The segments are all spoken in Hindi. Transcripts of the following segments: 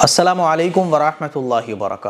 असलकम वरहमल वरक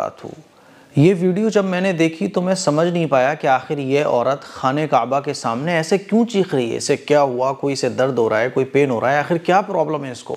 ये वीडियो जब मैंने देखी तो मैं समझ नहीं पाया कि आखिर ये औरत खाने काबा के सामने ऐसे क्यों चीख रही है? इसे क्या हुआ? कोई इसे दर्द हो रहा है? कोई पेन हो रहा है? आखिर क्या प्रॉब्लम है इसको?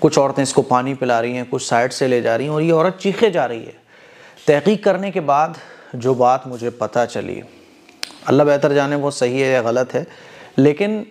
कुछ औरतें इसको पानी पिला रही हैं, कुछ साइड से ले जा रही हैं और ये औरत चीखे जा रही है। तहकीक करने के बाद जो बात मुझे पता चली, अल्लाह बेहतर जाने वो सही है या गलत है, लेकिन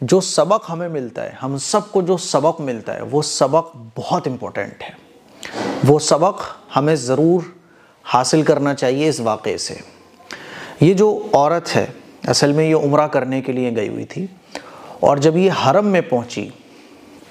जो सबक हमें मिलता है, हम सबको जो सबक मिलता है, वो सबक बहुत इम्पोर्टेंट है। वो सबक हमें ज़रूर हासिल करना चाहिए इस वाक़े से। ये जो औरत है, असल में ये उम्र करने के लिए गई हुई थी और जब ये हरम में पहुँची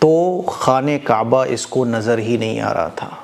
तो खान काबा इसको नज़र ही नहीं आ रहा था।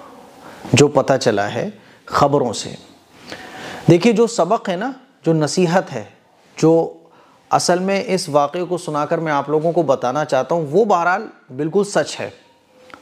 जो पता चला है ख़बरों से। देखिए, जो सबक है ना, जो नसीहत है, जो असल में इस वाक़े को सुनाकर मैं आप लोगों को बताना चाहता हूँ, वो बहरहाल बिल्कुल सच है।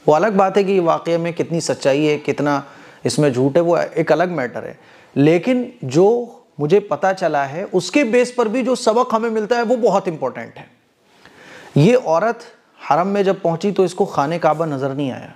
वो अलग बात है कि वाक़े में कितनी सच्चाई है, कितना इसमें झूठ है, वो एक अलग मैटर है। लेकिन जो मुझे पता चला है, उसके बेस पर भी जो सबक हमें मिलता है, वो बहुत इंपॉर्टेंट है। ये औरत हरम में जब पहुँची तो इसको खाने काबा नज़र नहीं आया।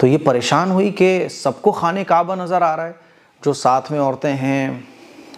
तो ये परेशान हुई कि सबको खाने काबा नज़र आ रहा है, जो साथ में औरतें हैं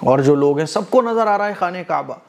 और जो लोग हैं, सबको नज़र आ रहा है खाने काबा।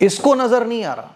इसको नज़र नहीं आ रहा।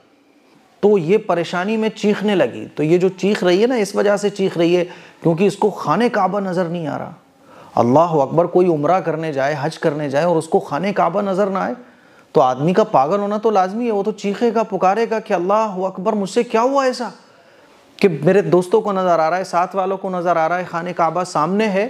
तो ये परेशानी में चीखने लगी। तो ये जो चीख रही है ना, इस वजह से चीख रही है, क्योंकि इसको खाने काबा नज़र नहीं आ रहा। अल्लाह अकबर कोई उम्र करने जाए, हज करने जाए और उसको खाने काबा नज़र ना आए तो आदमी का पागल होना तो लाजमी है, वो तो चीखेगा, पुकारेगा कि अल्लाह अकबर, मुझसे क्या हुआ ऐसा? कि मेरे दोस्तों को नज़र आ रहा है, साथ वालों को नज़र आ रहा है, खाने काबा सामने है।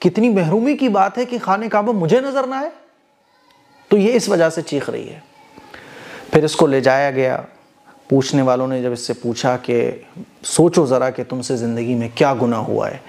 कितनी महरूमी की बात है कि खाने काबा मुझे नज़र ना आए। तो ये इस वजह से चीख रही है। फिर इसको ले जाया गया। पूछने वालों ने जब इससे पूछा कि, सोचो ज़रा कि तुमसे ज़िंदगी में क्या गुना हुआ है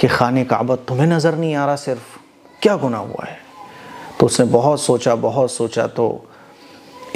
कि खाने काबत तुम्हें नज़र नहीं आ रहा सिर्फ़? क्या गुना हुआ है? तो उसने बहुत सोचा बहुत सोचा। तो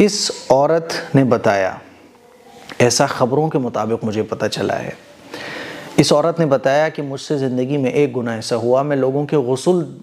इस औरत ने बताया, ऐसा ख़बरों के मुताबिक मुझे पता चला है। इस औरत ने बताया कि मुझसे ज़िंदगी में एक गुना ऐसा हुआ, मैं लोगों के गसल,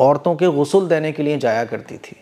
औरतों के गसल देने के लिए जाया करती थी।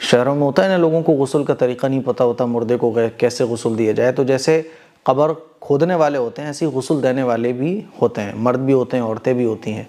शहरों में होता है ना, लोगों को गसल का तरीका नहीं पता होता, मुर्दे को कैसे गसल दिया जाए। तो जैसे कबर खोदने वाले होते हैं, ऐसे गसल देने वाले भी होते हैं, मर्द भी होते हैं, औरतें भी होती हैं।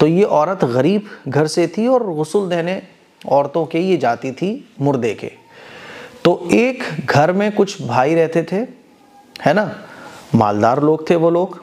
तो ये औरत गरीब घर से थी और गसल देने औरतों के, ये जाती थी मुर्दे के। तो एक घर में कुछ भाई रहते थे, है ना? मालदार लोग थे वो लोग।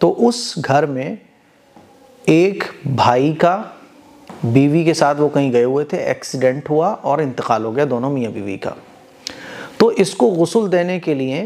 तो उस घर में एक भाई का बीवी के साथ वो कहीं गए हुए थे एक्सीडेंट हुआ और इंतकाल हो गया दोनों मियाँ बीवी का। तो इसको गसल देने के लिए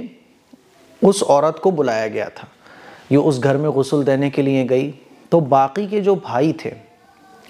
उस औरत को बुलाया गया था। ये उस घर में गसल देने के लिए गई। तो बाकी के जो भाई थे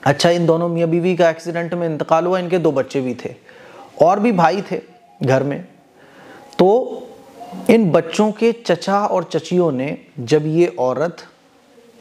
अच्छा इन दोनों मियाँ बीवी का एक्सीडेंट में इंतकाल हुआ, इनके दो बच्चे भी थे, और भी भाई थे घर में। तो इन बच्चों के चचा और चचियों ने जब ये औरत,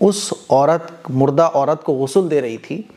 उस औरत, मुर्दा औरत को गसल दे रही थी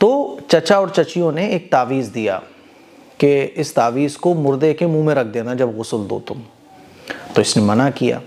तो चचा और चचियों ने एक तावीज़ दिया कि इस तावीज़ को मुर्दे के मुँह में रख देना जब गसल दो तुम। तो इसने मना किया।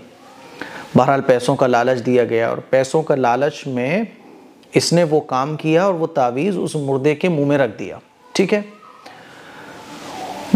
बहरहाल पैसों का लालच दिया गया और पैसों का लालच में इसने वो काम किया और वो तावीज़ उस मुर्दे के मुँह में रख दिया। ठीक है?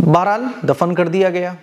बहरहाल दफन कर दिया गया।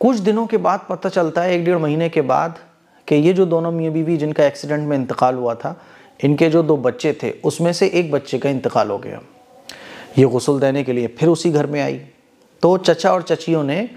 कुछ दिनों के बाद पता चलता है, एक डेढ़ महीने के बाद, कि ये जो दोनों मियाँ बीवी जिनका एक्सीडेंट में इंतकाल हुआ था इनके जो दो बच्चे थे, उसमें से एक बच्चे का इंतकाल हो गया। ये गसल देने के लिए फिर उसी घर में आई। तो चचा और चचियों ने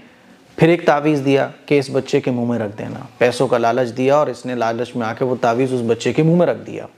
फिर एक तावीज़ दिया कि इस बच्चे के मुँह में रख देना। पैसों का लालच दिया और इसने लालच में आके वो तावीज़ उस बच्चे के मुँह में रख दिया।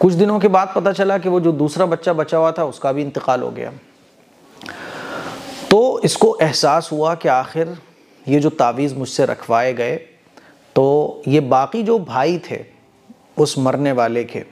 कुछ दिनों के बाद पता चला कि वो जो दूसरा बच्चा बचा हुआ था, उसका भी इंतकाल हो गया। तो इसको एहसास हुआ कि आखिर ये जो तावीज़ मुझसे रखवाए गए तो ये बाकी जो भाई थे उस मरने वाले के।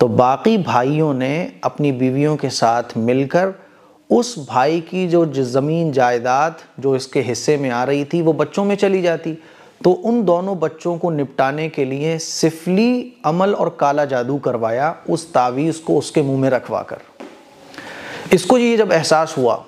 तो बाकी भाइयों ने अपनी बीवियों के साथ मिलकर उस भाई की जो ज़मीन जायदाद जो इसके हिस्से में आ रही थी वो बच्चों में चली जाती। तो उन दोनों बच्चों को निपटाने के लिए सिफली अमल और काला जादू करवाया, उस तावीज़ को उसके मुँह में रखवा कर इसको ये जब एहसास हुआ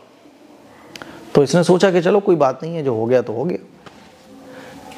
तो इसने सोचा कि चलो कोई बात नहीं है, जो हो गया तो हो गया।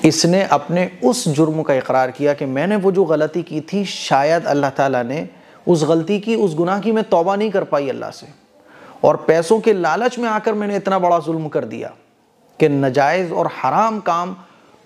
इसने अपने उस जुर्म का इकरार किया कि मैंने वो जो गलती की थी, शायद अल्लाह ताला ने उस गलती की, उस गुनाह की मैं तौबा नहीं कर पाई अल्लाह से। और पैसों के लालच में आकर मैंने इतना बड़ा जुल्म कर दिया कि नजायज़ और हराम काम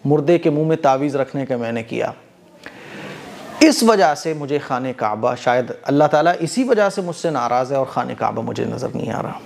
मुर्दे के मुँह में तावीज़ रखने का मैंने किया। इस वजह से मुझे खान काबा, शायद अल्लाह ताला इसी वजह से मुझसे नाराज़ है और खान काबा मुझे नज़र नहीं आ रहा।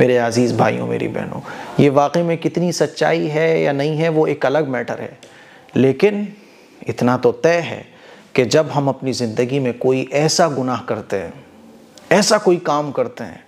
मेरे अज़ीज़ भाइयों, मेरी बहनों, ये वाकई में कितनी सच्चाई है या नहीं है, वो एक अलग मैटर है। लेकिन इतना तो तय है कि जब हम अपनी ज़िंदगी में कोई ऐसा गुनाह करते हैं, ऐसा कोई काम करते हैं,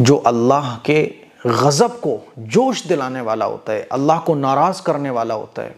जो अल्लाह के गज़ब को जोश दिलाने वाला होता है, अल्लाह को नाराज़ करने वाला होता है,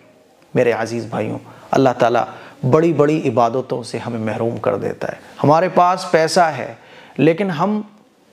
मेरे अज़ीज़ भाइयों, अल्लाह ताला बड़ी बड़ी इबादतों से हमें महरूम कर देता है। हमारे पास पैसा है, लेकिन हम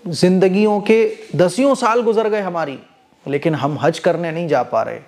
ज़िंदगियों के दसियों साल गुजर गए हमारी, लेकिन हम हज करने नहीं जा पा रहे।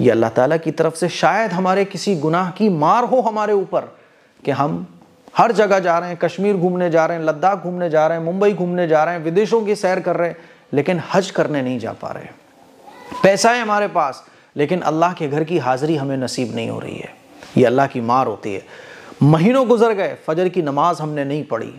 ये अल्लाह ताला की तरफ़ से शायद हमारे किसी गुनाह की मार हो हमारे ऊपर कि हम हर जगह जा रहे हैं, कश्मीर घूमने जा रहे हैं, लद्दाख घूमने जा रहे हैं, मुंबई घूमने जा रहे हैं, विदेशों की सैर कर रहे हैं, लेकिन हज करने नहीं जा पा रहे। पैसा है हमारे पास, लेकिन अल्लाह के घर की हाज़िरी हमें नसीब नहीं हो रही है। ये अल्लाह की मार होती है। महीनों गुजर गए, फजर की नमाज़ हमने नहीं पढ़ी।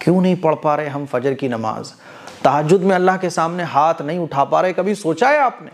क्यों नहीं पढ़ पा रहे हम फजर की नमाज़? तहजद में अल्लाह के सामने हाथ नहीं उठा पा रहे, कभी सोचा है आपने?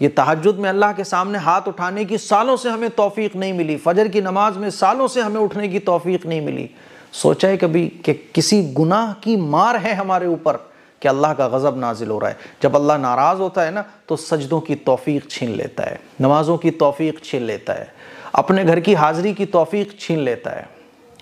ये तहजद में अल्लाह के सामने हाथ उठाने की सालों से हमें तौफीक नहीं मिली, फजर की नमाज़ में सालों से हमें उठने की तौफीक नहीं मिली। सोचा है कभी कि किसी गुनाह की मार है हमारे ऊपर कि अल्लाह का गज़ब नाजिल हो रहा है? जब अल्लाह नाराज़ होता है ना तो सजदों की तौफीक छीन लेता है, नमाज़ों की तौफीक छीन लेता है, अपने घर की हाज़िरी की तौफीक छीन लेता है।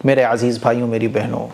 मेरे अज़ीज़ भाइयों, मेरी बहनों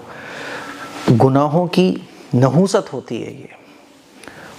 गुनाहों की नहूसत होती है ये।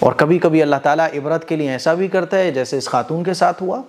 और कभी कभी अल्लाह ताला इबरत के लिए ऐसा भी करता है, जैसे इस खातून के साथ हुआ।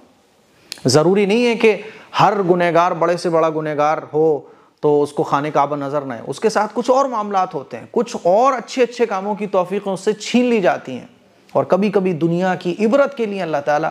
ज़रूरी नहीं है कि हर गुनहगार, बड़े से बड़ा गुनहगार हो तो उसको खाने काबा नज़र ना आए। उसके साथ कुछ और मामला होते हैं। कुछ और अच्छे अच्छे कामों की तोफ़ी उससे छीन ली जाती हैं। और कभी कभी दुनिया की इबरत के लिए अल्लाह ताला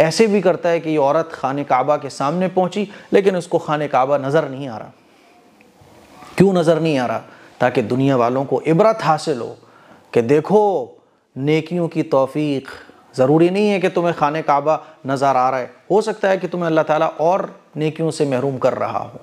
ऐसे भी करता है कि ये औरत खाने काबा के सामने पहुँची, लेकिन उसको खाने काबा नज़र नहीं आ रहा। क्यों नज़र नहीं आ रहा? ताकि दुनिया वालों को इबरत हासिल हो कि देखो, नेकियों की तौफीक ज़रूरी नहीं है कि तुम्हें खाने काबा नज़र आ रहा है। हो सकता है कि तुम्हें अल्लाह ताला और नेकियों से महरूम कर रहा हो।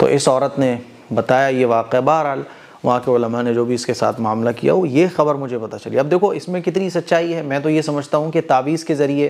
तो इस औरत ने बताया, ये वाक़ बहरहाल, वहाँ के उलमा ने जो भी इसके साथ मामला किया हो ये ख़बर मुझे पता चली। अब देखो, इसमें कितनी सच्चाई है। मैं तो ये समझता हूँ कि तावीज़ के ज़रिए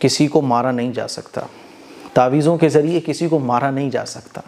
किसी को मारा नहीं जा सकता। तावीज़ों के ज़रिए किसी को मारा नहीं जा सकता।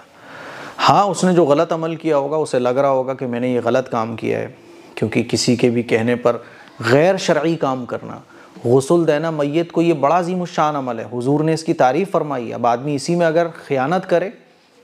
हाँ उसने जो गलत अमल किया होगा, उसे लग रहा होगा कि मैंने ये गलत काम किया है, क्योंकि किसी के भी कहने पर गैर शर्ई काम करना, गसल देना मैत को ये बड़ा अजीम शान अमल है। हुजूर ने इसकी तारीफ़ फरमाई। अब आदमी इसी में अगर ख़यानत करे,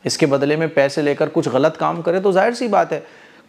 इसके बदले में पैसे लेकर कुछ गलत काम करे तो ज़ाहिर सी बात है,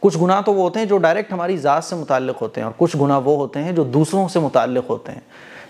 कुछ गुनाह तो वो होते हैं जो डायरेक्ट हमारी ज़ात से मुतल होते हैं, और कुछ गुनाह वो होते हैं जो दूसरों से मुतल होते हैं।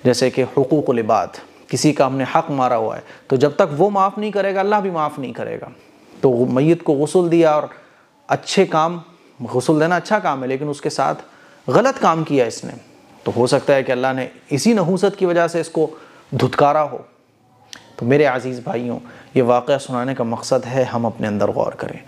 जैसे कि हकूक़ लिबाद किसी का हमने हक़ मारा हुआ है तो जब तक वो माफ़ नहीं करेगा, अल्लाह भी माफ़ नहीं करेगा। तो मैत को गसल दिया और अच्छे काम, गसल देना अच्छा काम है, लेकिन उसके साथ गलत काम किया इसने। तो हो सकता है कि अल्लाह ने इसी नहूसत की वजह से इसको धुतकारा हो। तो मेरे अज़ीज़ भाइयों, ये वाक़ सुनाने का मकसद है, हम अपने अंदर गौर करें।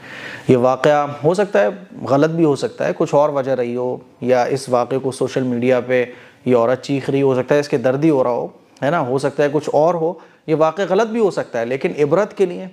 ये वाक़ हो सकता है, गलत भी हो सकता है, कुछ और वजह रही हो, या इस वाक़े को सोशल मीडिया पे ये औरत चीख रही हो सकता है इसके दर्द ही हो रहा हो, है ना? हो सकता है कुछ और हो, ये वाक़ गलत भी हो सकता है, लेकिन इबरत के लिए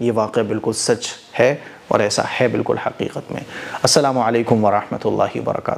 ये वाक़ बिल्कुल सच है और ऐसा है बिल्कुल हकीकत में। असल वरहमल वर्का